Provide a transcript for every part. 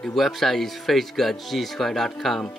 The website is faithgodsquare.com.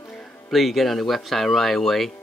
Please get on the website right away.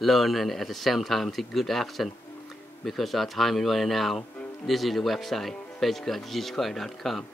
Learn and at the same time take good action because our time is running out. This is the website faithgodsquare.com.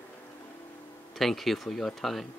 Thank you for your time.